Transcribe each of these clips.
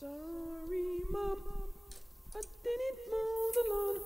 sorry, Mom. I didn't mow the lawn.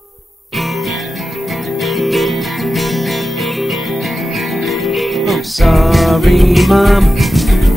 I'm oh, sorry, Mom.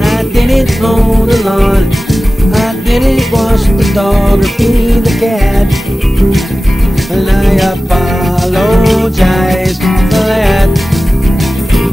I didn't mow the lawn. I didn't wash the dog or feed the cat. And I apologize for that.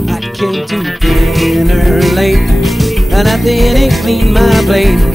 I came to dinner late. And I didn't clean my plate.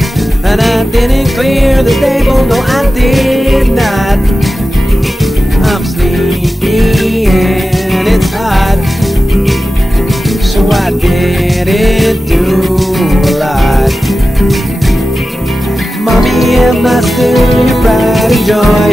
And I didn't clear the table. No, I did not. I'm sleepy and it's hot. So I didn't do a lot. Mommy, am I still your pride and joy?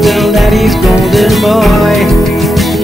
Still daddy's golden boy.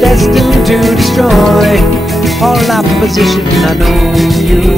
Destined to destroy all opposition. I know you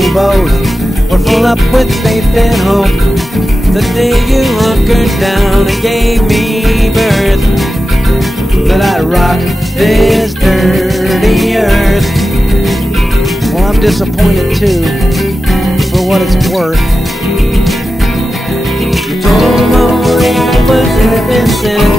up with faith and hope. The day you hunkered down and gave me birth. That I rock this dirty earth. Well, I'm disappointed too, for what it's worth. You told that I was sent,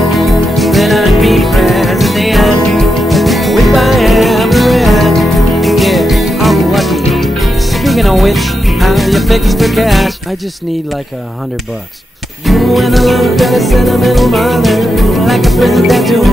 that I'd be president. If I fix for cash? I just need like a hundred bucks. You and I look at a sentimental mother like a prison tattoo.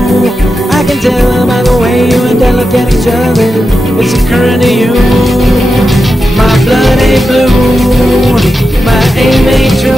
I can tell by the way you and Dad look at each other. It's occurring to you. My blood ain't blue, my aim ain't true.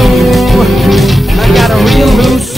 I got a real loose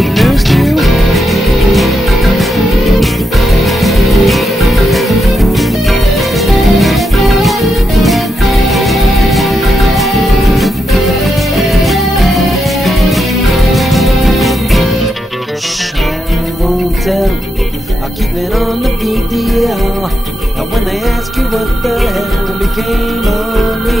I'll keep it on the BDL. And when they ask you what the hell became of me,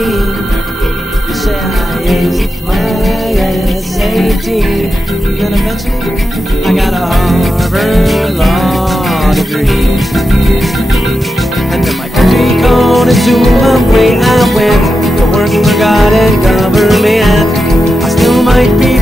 you say I aced my SAT. Then eventually, I got a Harvard Law degree. And then my country called to my way I went to work for God and government. I still might be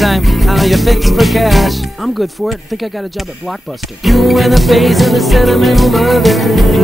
And in the meantime, how uh, you fix for cash? I'm good for it. I think I got a job at Blockbuster. You and the face of the sentimental mother,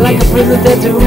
like a prison tattoo.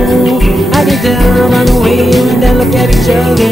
I can tell by the way you and Dad look at each other.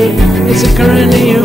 It's occurring to you.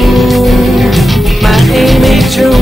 My aim ain't true.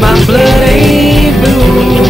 My blood ain't blue.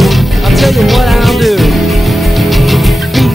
I'll tell you what I'll do.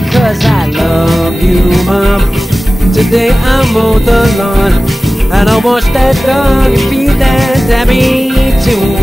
Because I love you, Mom. Today I mow the lawn. And I wash that dog feed that tabby too.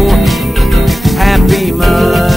Happy Mother.